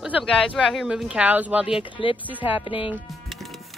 What's up guys? We're out here moving cows while the eclipse is happening.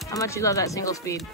How much you love that single speed?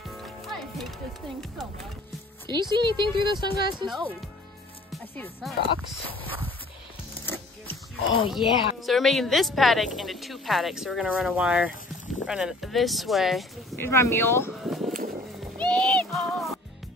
I hate this thing so much. Can you see anything through those sunglasses? No. I see the sun. Rocks. Oh yeah. So we're making this paddock into two paddocks. So we're gonna run a wire running this way. Here's my mule.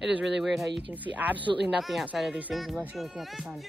It is really weird how you can see absolutely nothing outside of these things unless you're looking at the sun.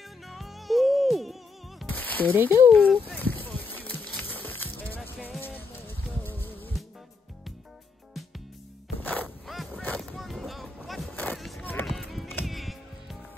Ooh. There they go.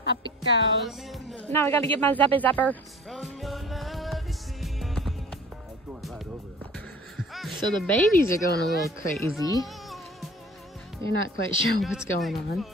Happy cows. Now I gotta get my zappy zapper. So the babies are going a little crazy. They're not quite sure what's going on.